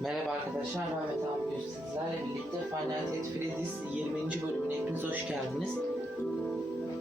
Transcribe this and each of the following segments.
Merhaba arkadaşlar, ben Mete Amgöz sizlerle birlikte Final Fantasy Freddy's 20. bölümüne hepiniz hoş geldiniz.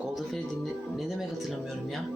Golden Freddy ne, ne demek hatırlamıyorum ya?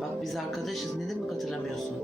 Bak biz arkadaşız, ne demek hatırlamıyorsun?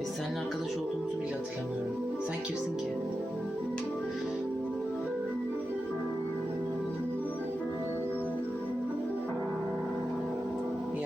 Biz seninle arkadaş olduğumuzu bile hatırlamıyorum. Sen kimsin ki?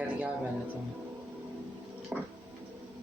Hadi gel benimle tamam.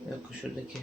Yok şuradaki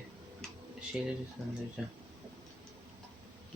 şeyleri söndüreceğim.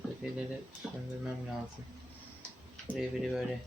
Buradakileri söndürmem lazım. Buraya biri böyle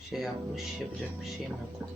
şey yapmış. Yapacak bir şeyim yok.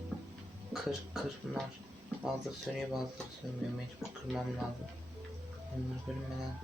Kır kır bunlar. Bazıları sönüyor bazıları sönmüyor. Mecbur kırmam lazım. Onları bölünmeden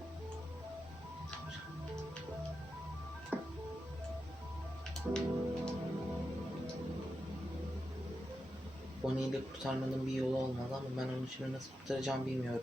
Bonnie'yi de kurtarmanın bir yolu olmalı ama ben onu şimdi nasıl kurtaracağım bilmiyorum.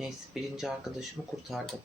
Neyse birinci arkadaşımı kurtardım.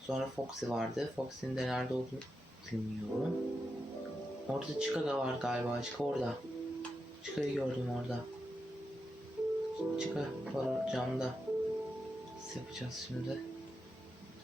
Sonra Foxy vardı. Foxy'nin de nerede olduğunu bilmiyorum. Orada Chicago var galiba. Chica orada. Chica'yı gördüm orada. Chica var camda. Nasıl yapacağız şimdi?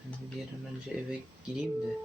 Ben bir an önce eve gireyim de.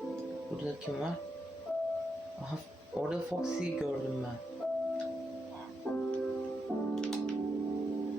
Burada kim var? Aha orada Foxy'yi gördüm ben.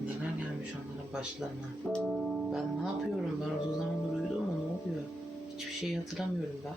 Neler gelmiş onların başlarına. Ben ne yapıyorum? Ben uzun zamandır uyudum mu? Ne oluyor? Hiçbir şey hatırlamıyorum ben.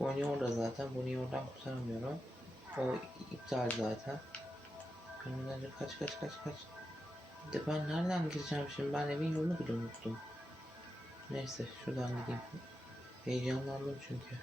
Bonnie orada zaten. Bonnie'yi oradan kurtaramıyorum. O iptal zaten. Gönülleri kaç kaç kaç kaç. De ben nereden gireceğim şimdi? Ben evin yolunu bile unuttum. Neyse şuradan gideyim. Heyecanlandım çünkü.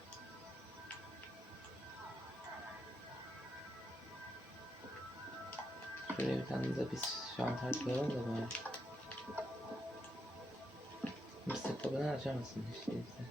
Şöyle bir tane de biz şantaj koyalım da bari. Mısır kapıdan açamazsın hiç değilse.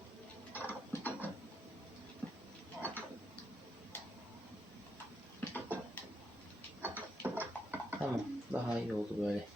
Tamam, daha iyi oldu böyle.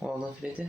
Oğlum Freddy.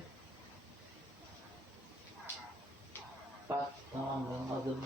Bak tamam benim adım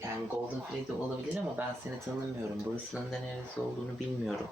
yani Golden Freddy olabilir ama ben seni tanımıyorum. Burasının da neresi olduğunu bilmiyorum.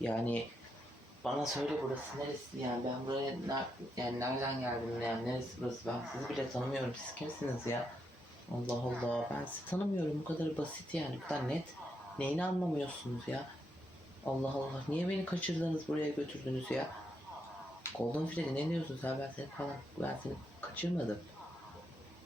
Yani bana söyle burası neresi? Yani ben buraya ner- yani nereden geldim? Yani neresi burası? Ben sizi bile tanımıyorum. Siz kimsiniz ya? Allah Allah. Ben sizi tanımıyorum. Bu kadar basit yani. Bu kadar net. Neyini anlamıyorsunuz ya? Allah Allah. Niye beni kaçırdınız buraya götürdünüz ya? Golden Freddy ne diyorsun sen? Ben seni falan ben seni kaçırmadım.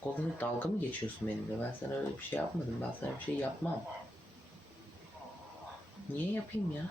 Golden dalga mı geçiyorsun benimle? Ben sana öyle bir şey yapmadım. Ben sana bir şey yapmam. Niye yapayım ya?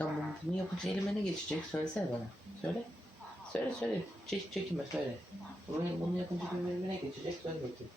Ya bunu, bunu yapınca elime ne geçecek? Söylesene bana. Söyle. Söyle söyle. Çek, çekinme söyle. Bunu, bunu yapınca benim elime ne geçecek? Söyle bakayım.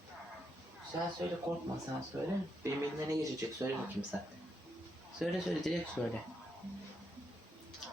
Sen söyle korkma sen söyle. Benim elime ne geçecek? Söyle bakayım sen. Söyle söyle direkt söyle.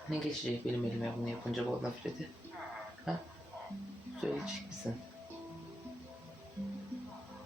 Ne geçecek benim elime bunu yapınca bu nefreti? Ha? Söyleyecek misin?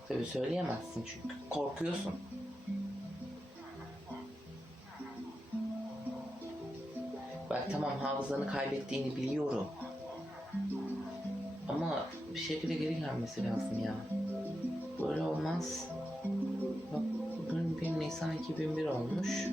Tabii söyleyemezsin çünkü korkuyorsun. Hafızanı kaybettiğini biliyorum. Ama bir şekilde geri gelmesi lazım ya. Böyle olmaz. Bak bugün 1 Nisan 2001 olmuş.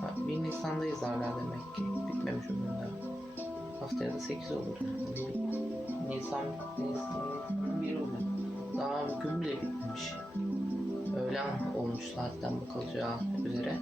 Ha, 1 Nisan'dayız hala demek ki. Bitmemiş daha. Haftaya da 8 olur. Nisan, Nisan 1 olur. Daha bugün bile bitmemiş. Öğlen olmuş saatten bakılacağı üzere.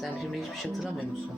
Sen şimdi hiçbir şey hatırlamıyor musun?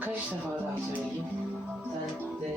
Kaç defa daha söyleyeyim? Sen de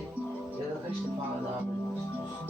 ya da kaç defa daha duymak istiyorsun?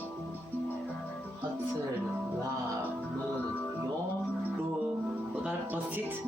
Hatırlamıyorum. Bu kadar basit.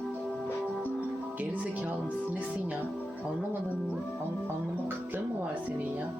Geri zekalı mısın? Nesin ya? Anlamadın mı? An- anlama kıtlığın mı var senin ya?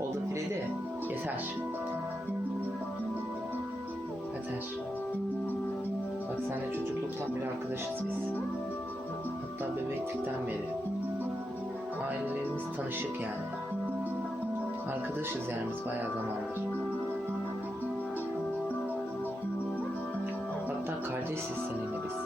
Oldu. Yeter. Yeter. Çocukluktan beri arkadaşız biz. Hatta bebeklikten beri. Ailelerimiz tanışık yani. Arkadaşız yani biz bayağı zamandır. Hatta kardeşiz seninle biz.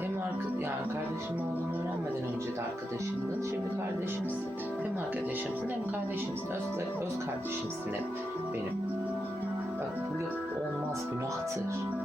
Hem arka, yani kardeşim olduğunu öğrenmeden önce de arkadaşımdın. Şimdi kardeşimsin. Hem arkadaşımsın hem kardeşimsin. Öz, öz kardeşimsin hep benim. Bak bu olmaz günahtır.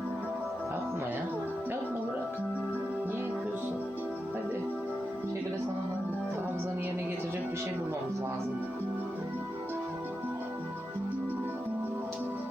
şey bulmamız lazım.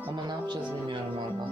Ama ne yapacağız bilmiyorum valla.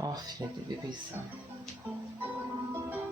Ah Freddy bir bilsem.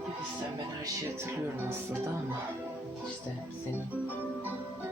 Bir bilsem ben her şeyi hatırlıyorum aslında ama işte senin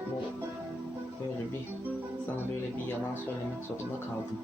bu böyle bir sana böyle bir yalan söylemek zorunda kaldım.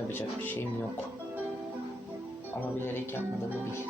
Yapacak bir şeyim yok. Ama bilerek yapmadığımı bil.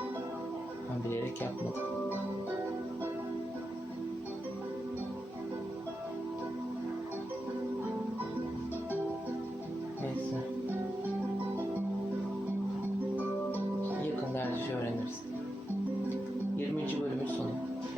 Ben bilerek yapmadım.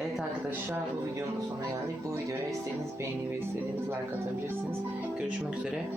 Evet arkadaşlar bu videonun sonuna geldik. Bu videoya istediğiniz beğeni ve istediğiniz like atabilirsiniz. Görüşmek üzere.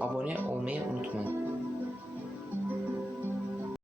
Abone olmayı unutmayın.